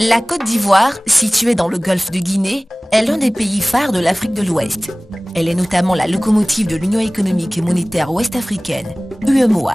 La Côte d'Ivoire, située dans le golfe de Guinée, est l'un des pays phares de l'Afrique de l'Ouest. Elle est notamment la locomotive de l'Union économique et monétaire ouest-africaine, UEMOA.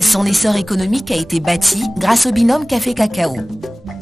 Son essor économique a été bâti grâce au binôme café-cacao.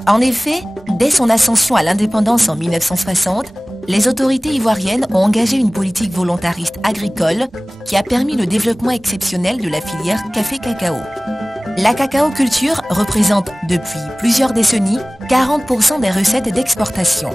En effet, dès son ascension à l'indépendance en 1960, les autorités ivoiriennes ont engagé une politique volontariste agricole qui a permis le développement exceptionnel de la filière café-cacao. La cacao culture représente depuis plusieurs décennies 40% des recettes d'exportation.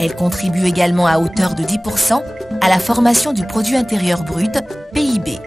Elle contribue également à hauteur de 10% à la formation du produit intérieur brut, PIB.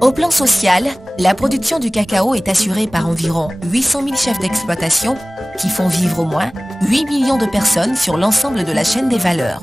Au plan social, la production du cacao est assurée par environ 800 000 chefs d'exploitation qui font vivre au moins 8 millions de personnes sur l'ensemble de la chaîne des valeurs.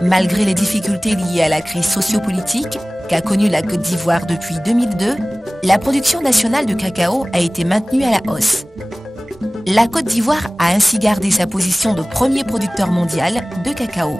Malgré les difficultés liées à la crise sociopolitique qu'a connue la Côte d'Ivoire depuis 2002, la production nationale de cacao a été maintenue à la hausse. La Côte d'Ivoire a ainsi gardé sa position de premier producteur mondial de cacao.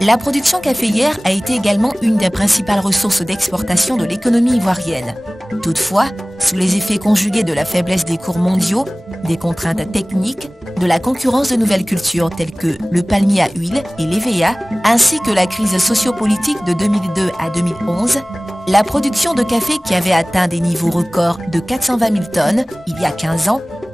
La production caféière a été également une des principales ressources d'exportation de l'économie ivoirienne. Toutefois, sous les effets conjugués de la faiblesse des cours mondiaux, des contraintes techniques, de la concurrence de nouvelles cultures telles que le palmier à huile et l'EVA, ainsi que la crise sociopolitique de 2002 à 2011, la production de café qui avait atteint des niveaux records de 420 000 tonnes il y a 15 ans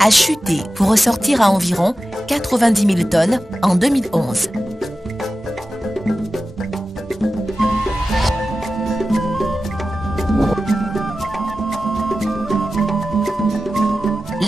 a chuté pour ressortir à environ 90 000 tonnes en 2011.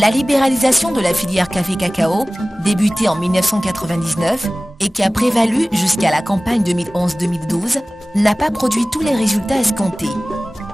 La libéralisation de la filière café-cacao, débutée en 1999 et qui a prévalu jusqu'à la campagne 2011-2012, n'a pas produit tous les résultats escomptés.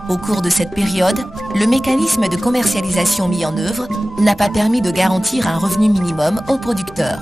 Au cours de cette période, le mécanisme de commercialisation mis en œuvre n'a pas permis de garantir un revenu minimum aux producteurs.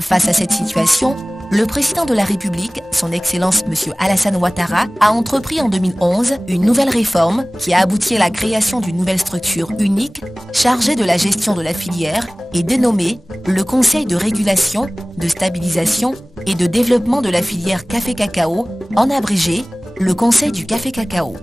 Face à cette situation, le président de la République, son Excellence M. Alassane Ouattara, a entrepris en 2011 une nouvelle réforme qui a abouti à la création d'une nouvelle structure unique chargée de la gestion de la filière et dénommée le Conseil de régulation, de stabilisation et de développement de la filière café-cacao, en abrégé le Conseil du café-cacao.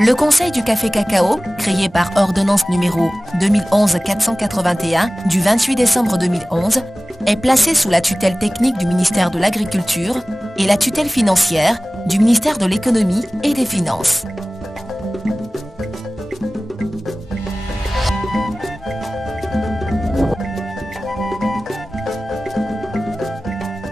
Le Conseil du café-cacao, créé par ordonnance numéro 2011-481 du 28 décembre 2011, est placé sous la tutelle technique du ministère de l'Agriculture et la tutelle financière du ministère de l'Économie et des Finances.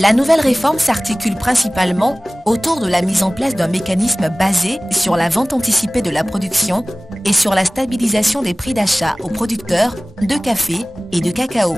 La nouvelle réforme s'articule principalement autour de la mise en place d'un mécanisme basé sur la vente anticipée de la production et sur la stabilisation des prix d'achat aux producteurs de café et de cacao.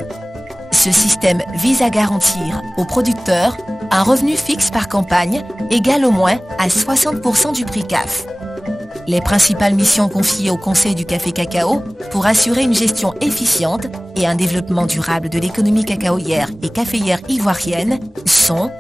Ce système vise à garantir aux producteurs un revenu fixe par campagne égal au moins à 60% du prix CAF. Les principales missions confiées au Conseil du café cacao pour assurer une gestion efficiente et un développement durable de l'économie cacaoyère et caféière ivoirienne sont,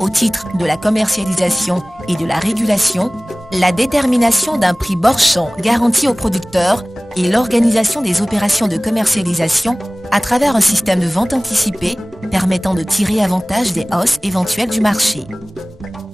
au titre de la commercialisation et de la régulation, la détermination d'un prix borchant garanti aux producteurs et l'organisation des opérations de commercialisation à travers un système de vente anticipée permettant de tirer avantage des hausses éventuelles du marché.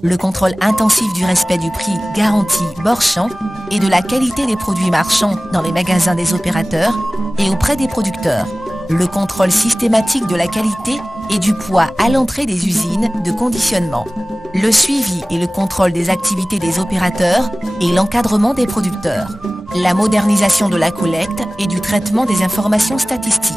Le contrôle intensif du respect du prix garanti borchant et de la qualité des produits marchands dans les magasins des opérateurs et auprès des producteurs. Le contrôle systématique de la qualité et du poids à l'entrée des usines de conditionnement le suivi et le contrôle des activités des opérateurs et l'encadrement des producteurs, la modernisation de la collecte et du traitement des informations statistiques.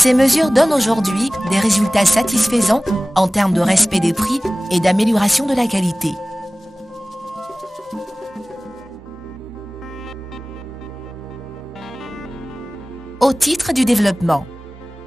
Ces mesures donnent aujourd'hui des résultats satisfaisants en termes de respect des prix et d'amélioration de la qualité. Au titre du développement,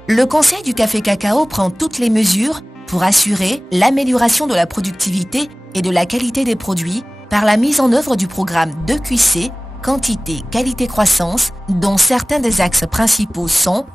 le Conseil du café cacao prend toutes les mesures pour assurer l'amélioration de la productivité et de la qualité des produits par la mise en œuvre du programme 2QC, quantité, qualité, croissance, dont certains des axes principaux sont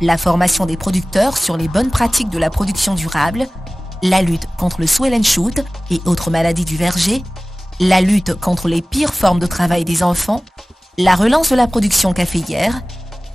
la formation des producteurs sur les bonnes pratiques de la production durable, la lutte contre le swell and shoot et autres maladies du verger, la lutte contre les pires formes de travail des enfants, la relance de la production caféière,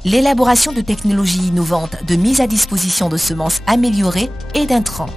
l'élaboration de technologies innovantes de mise à disposition de semences améliorées et d'intrants,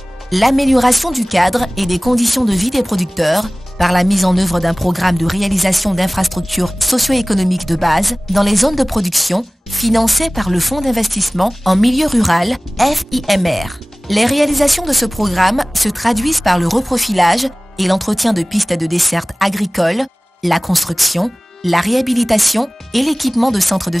l'amélioration du cadre et des conditions de vie des producteurs par la mise en œuvre d'un programme de réalisation d'infrastructures socio-économiques de base dans les zones de production financé par le Fonds d'investissement en milieu rural FIMR. Les réalisations de ce programme se traduisent par le reprofilage et l'entretien de pistes de desserte agricoles, la construction, la réhabilitation et l'équipement de centres de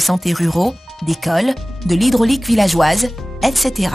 santé ruraux, d'écoles, de l'hydraulique villageoise, etc.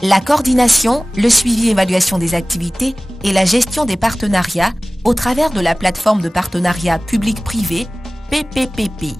La coordination, le suivi évaluation des activités et la gestion des partenariats au travers de la plateforme de partenariat public-privé PPPP.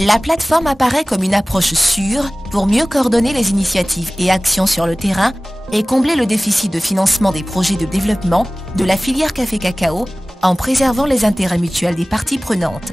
La plateforme apparaît comme une approche sûre pour mieux coordonner les initiatives et actions sur le terrain et combler le déficit de financement des projets de développement de la filière café-cacao en préservant les intérêts mutuels des parties prenantes.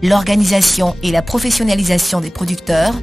L'organisation et la professionnalisation des producteurs,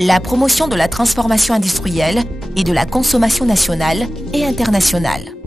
la promotion de la transformation industrielle et de la consommation nationale et internationale.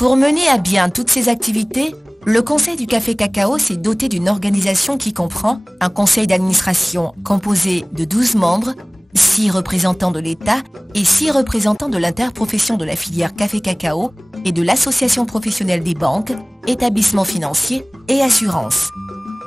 Pour mener à bien toutes ces activités, le Conseil du Café Cacao s'est doté d'une organisation qui comprend un conseil d'administration composé de 12 membres, 6 représentants de l'État et 6 représentants de l'interprofession de la filière Café Cacao et de l'association professionnelle des banques, établissements financiers et assurances.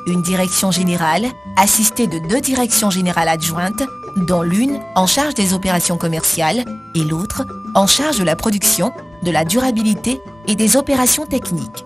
Une direction générale assistée de deux directions générales adjointes, dont l'une en charge des opérations commerciales et l'autre en charge de la production, de la durabilité et des opérations techniques.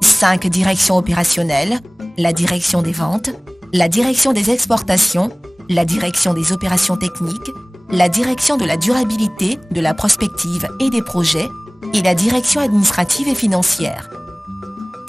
Cinq directions opérationnelles, la direction des ventes, la direction des exportations, la direction des opérations techniques, la direction de la durabilité, de la prospective et des projets, et la direction administrative et financière.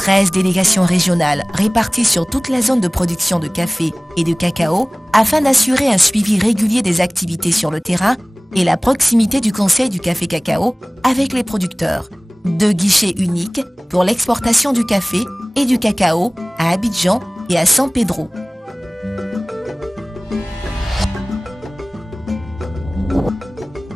13 délégations régionales réparties sur toute la zone de production de café et de cacao afin d'assurer un suivi régulier des activités sur le terrain et la proximité du Conseil du café cacao avec les producteurs deux guichets uniques pour l'exportation du café et du cacao à Abidjan et à San Pedro.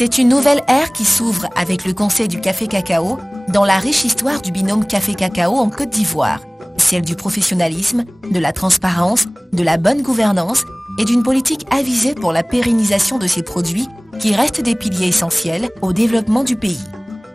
C'est une nouvelle ère qui s'ouvre avec le Conseil du café cacao dans la riche histoire du binôme café-cacao en Côte d'Ivoire, celle du professionnalisme, de la transparence, de la bonne gouvernance et d'une politique avisée pour la pérennisation de ces produits qui restent des piliers essentiels au développement du pays.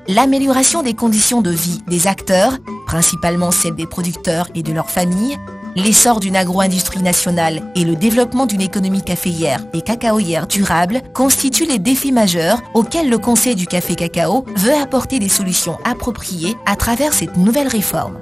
L'amélioration des conditions de vie des acteurs, principalement celles des producteurs et de leurs familles, l'essor d'une agro-industrie nationale et le développement d'une économie caféière et cacaoyère durable constituent les défis majeurs auxquels le Conseil du café cacao veut apporter des solutions appropriées à travers cette nouvelle réforme.